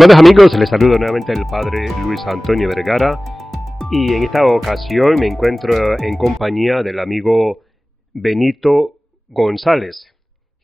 Amigos, les saludo nuevamente el Padre Luis Antonio Vergara y en esta ocasión me encuentro en compañía del amigo Benito González,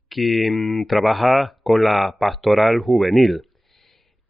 quien trabaja con la pastoral juvenil.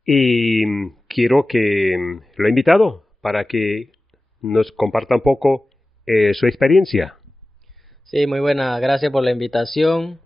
Y quiero que lo he invitado para que nos comparta un poco eh, su experiencia. Sí, muy buena, gracias por la invitación.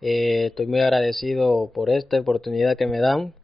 Eh, estoy muy agradecido por esta oportunidad que me dan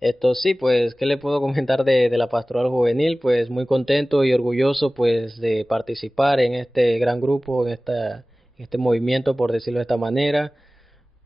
esto sí, pues, ¿qué le puedo comentar de, la pastoral juvenil? Pues muy contento y orgulloso pues de participar en este gran grupo, en, esta, este movimiento, por decirlo de esta manera.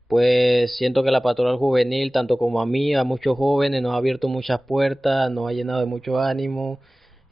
Pues siento que la pastoral juvenil, tanto como a mí, a muchos jóvenes, nos ha abierto muchas puertas, nos ha llenado de mucho ánimo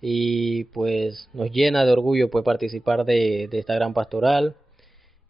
y pues nos llena de orgullo pues participar de, de esta gran pastoral.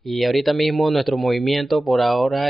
Y ahorita mismo nuestro movimiento por ahora,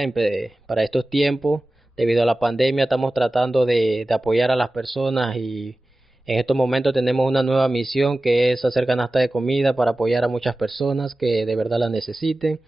para estos tiempos, debido a la pandemia estamos tratando de, apoyar a las personas y en estos momentos tenemos una nueva misión que es hacer canasta de comida para apoyar a muchas personas que de verdad la necesiten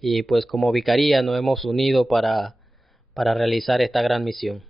y pues como vicaría nos hemos unido para, para realizar esta gran misión.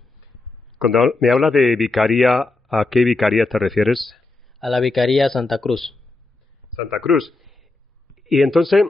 Cuando me habla de vicaría, ¿a qué vicaría te refieres? A la vicaría Santa Cruz. Santa Cruz. Y entonces,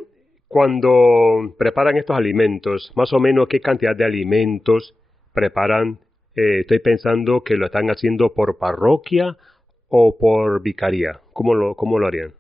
cuando preparan estos alimentos, más o menos qué cantidad de alimentos preparan, eh, estoy pensando que lo están haciendo por parroquia o por vicaría. ¿Cómo lo, cómo lo harían?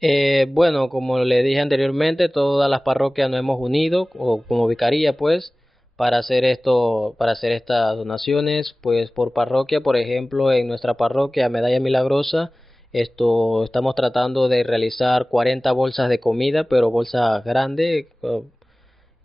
Eh, bueno, como le dije anteriormente, todas las parroquias nos hemos unido, o como vicaría, pues, para hacer esto, para hacer estas donaciones, pues por parroquia, por ejemplo, en nuestra parroquia Medalla Milagrosa, esto estamos tratando de realizar 40 bolsas de comida, pero bolsas grandes,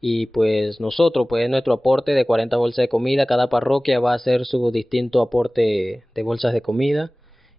y pues nosotros, pues nuestro aporte de 40 bolsas de comida, cada parroquia va a hacer su distinto aporte de bolsas de comida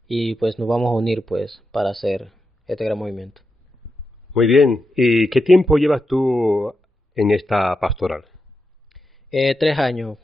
y pues nos vamos a unir pues para hacer este gran movimiento. Muy bien, ¿y qué tiempo llevas tú en esta pastoral? Eh, tres años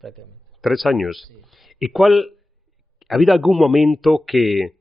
prácticamente. Tres años. ¿Y cuál, ha habido algún momento que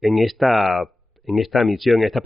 en esta, en esta misión, esta,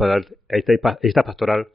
esta, esta pastoral,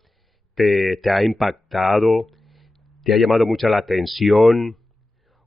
te, te ha impactado? Ha llamado mucho la atención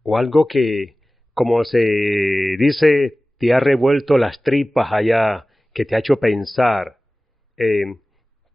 o algo que, como se dice, te ha revuelto las tripas allá, que te ha hecho pensar. Eh,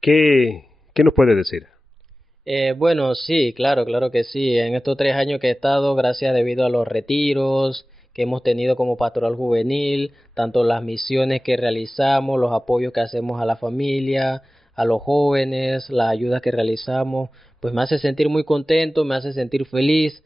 ¿qué, ¿Qué nos puede decir? Eh, bueno, sí, claro, claro que sí. En estos tres años que he estado, gracias debido a los retiros que hemos tenido como pastoral juvenil, tanto las misiones que realizamos, los apoyos que hacemos a la familia, a los jóvenes, las ayudas que realizamos, pues me hace sentir muy contento, me hace sentir feliz,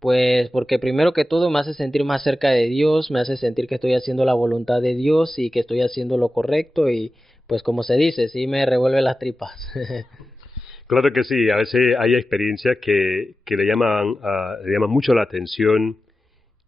pues porque primero que todo me hace sentir más cerca de Dios, me hace sentir que estoy haciendo la voluntad de Dios y que estoy haciendo lo correcto y pues como se dice, sí me revuelve las tripas. claro que sí, a veces hay experiencias que, que le, llaman, le llaman mucho la atención,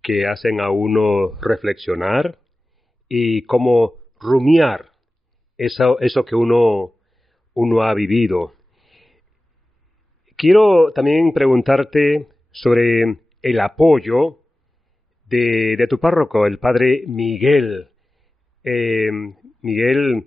que hacen a uno reflexionar y como rumiar eso, eso que uno, uno ha vivido. Quiero también preguntarte sobre el apoyo de, tu párroco, el padre Miguel. Eh, Miguel,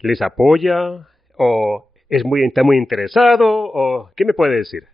¿les apoya o es muy, está muy interesado o qué me puede decir?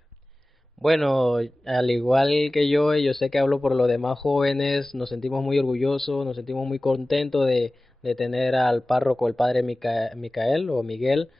Bueno, al igual que yo, yo sé que hablo por los demás jóvenes, nos sentimos muy orgullosos, nos sentimos muy contentos de, de tener al párroco, el padre Micael o Miguel,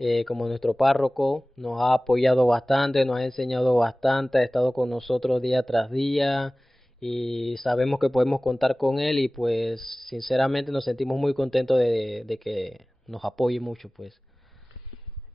eh, como nuestro párroco, nos ha apoyado bastante, nos ha enseñado bastante, ha estado con nosotros día tras día y sabemos que podemos contar con él y pues sinceramente nos sentimos muy contentos de, de que nos apoye mucho pues.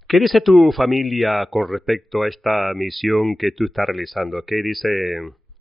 ¿Qué dice tu familia con respecto a esta misión que tú estás realizando? ¿Qué dice,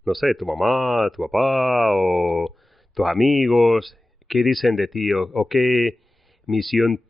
no sé, tu mamá, tu papá o tus amigos? ¿Qué dicen de ti o, o qué misión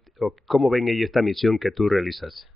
cómo ven ellos esta misión que tú realizas?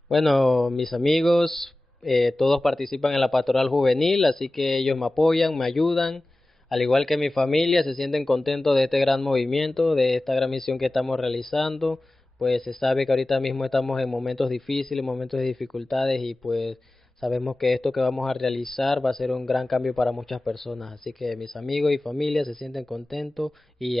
Bueno, mis amigos, eh, todos participan en la pastoral juvenil, así que ellos me apoyan, me ayudan, al igual que mi familia, se sienten contentos de este gran movimiento, de esta gran misión que estamos realizando, pues se sabe que ahorita mismo estamos en momentos difíciles, momentos de dificultades y pues sabemos que esto que vamos a realizar va a ser un gran cambio para muchas personas, así que mis amigos y familia se sienten contentos y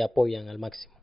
apoyan al máximo.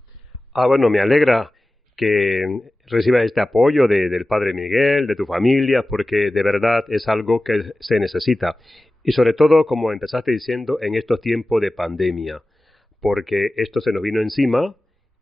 Ah, bueno, me alegra que recibas este apoyo de, del Padre Miguel, de tu familia, porque de verdad es algo que se necesita. Y sobre todo, como empezaste diciendo, en estos tiempos de pandemia, porque esto se nos vino encima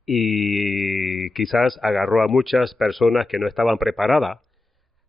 y quizás agarró a muchas personas que no estaban preparadas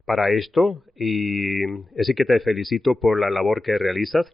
para esto y así que te felicito por la labor que realizas.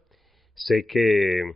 Sé que,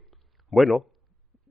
bueno,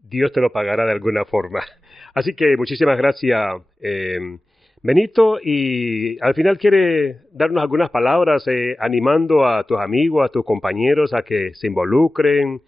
Dios te lo pagará de alguna forma. Así que muchísimas gracias, eh, Benito. Y al final quiere darnos algunas palabras eh, animando a tus amigos, a tus compañeros a que se involucren,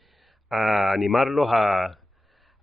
a animarlos a,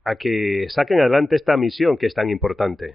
a que saquen adelante esta misión que es tan importante.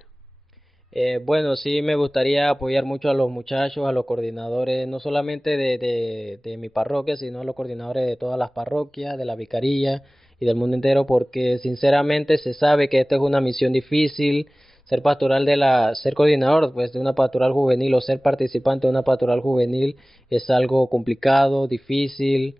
Eh, bueno, sí me gustaría apoyar mucho a los muchachos, a los coordinadores, no solamente de, de, mi parroquia, sino a los coordinadores de todas las parroquias, de la vicaría y del mundo entero, porque sinceramente se sabe que esta es una misión difícil, ser pastoral de la, ser coordinador pues de una pastoral juvenil o ser participante de una pastoral juvenil es algo complicado, difícil,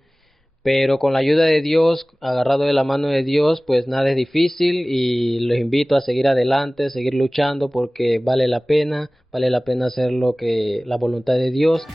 pero con la ayuda de Dios, agarrado de la mano de Dios, pues nada es difícil y los invito a seguir adelante, seguir luchando porque vale la pena, vale la pena hacer lo que la voluntad de Dios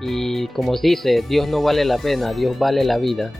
y como se dice, Dios no vale la pena, Dios vale la vida.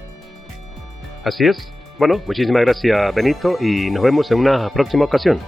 Así es. Bueno, muchísimas gracias Benito y nos vemos en una próxima ocasión.